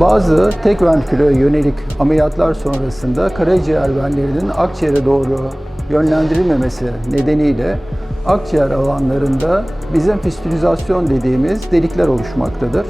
Bazı tek ventriküle yönelik ameliyatlar sonrasında karaciğer venlerinin akciğere doğru yönlendirilmemesi nedeniyle akciğer alanlarında bizim fistülizasyon dediğimiz delikler oluşmaktadır.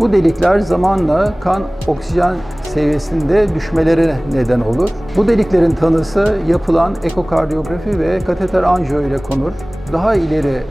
Bu delikler zamanla kan oksijen seviyesinde düşmelere neden olur. Bu deliklerin tanısı yapılan ekokardiyografi ve kateter anjiyo ile konur. Daha ileri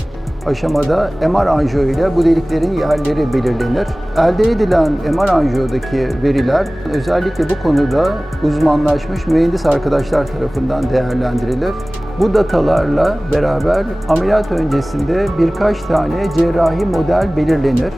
aşamada MR anjiyo ile bu deliklerin yerleri belirlenir. Elde edilen MR anjiyodaki veriler özellikle bu konuda uzmanlaşmış mühendis arkadaşlar tarafından değerlendirilir. Bu datalarla beraber ameliyat öncesinde birkaç tane cerrahi model belirlenir.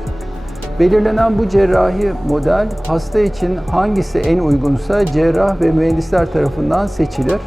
Belirlenen bu cerrahi model hasta için hangisi en uygunsa cerrah ve mühendisler tarafından seçilir.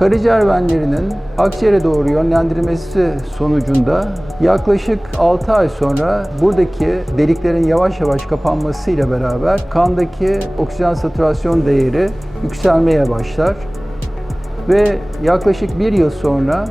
Karaciğer venlerinin akciğere doğru yönlendirilmesi sonucunda yaklaşık 6 ay sonra buradaki deliklerin yavaş yavaş kapanmasıyla beraber kandaki oksijen saturasyon değeri yükselmeye başlar ve yaklaşık bir yıl sonra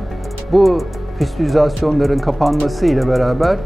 bu fistülizasyonların kapanması ile beraber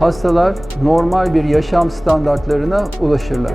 hastalar normal bir yaşam standartlarına ulaşırlar.